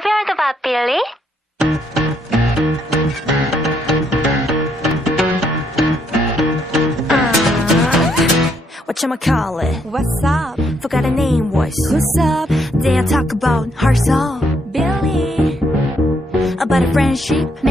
Have you heard about Billy? Uh, Whatchamacallit? What's up? Forgot her name was. Who's up? They talk about her so Billy. About a friendship.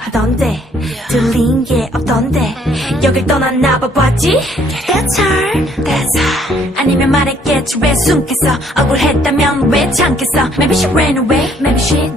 하던데 들린 게 없던데 여길 떠났나 봐 봤지? That's her. That's her. 아니면 말했겠지 왜 숨겠어 억울했다면 왜 참겠어 Maybe she ran away. Maybe she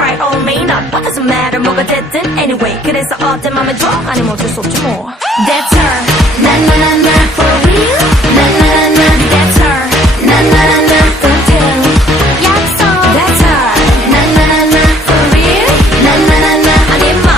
right. Or may not. What doesn't matter. 뭐가 됐든. Anyway. 그래서 어때 맘에 들어? 아니면 어쩔 수 없지 뭐. That's her. Na. For real. Na. That's her. Na. Don't tell. 약속. That's her. Na. For real. Na. 아니 뭐.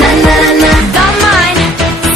Na. Don't mind.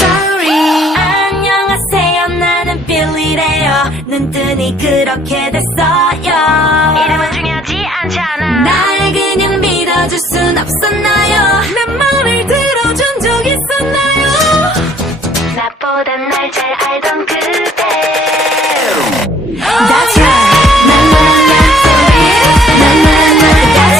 Sorry. 안녕하세요. 나는 빌리래요. 눈 뜨니 그렇게 됐어요. nafsına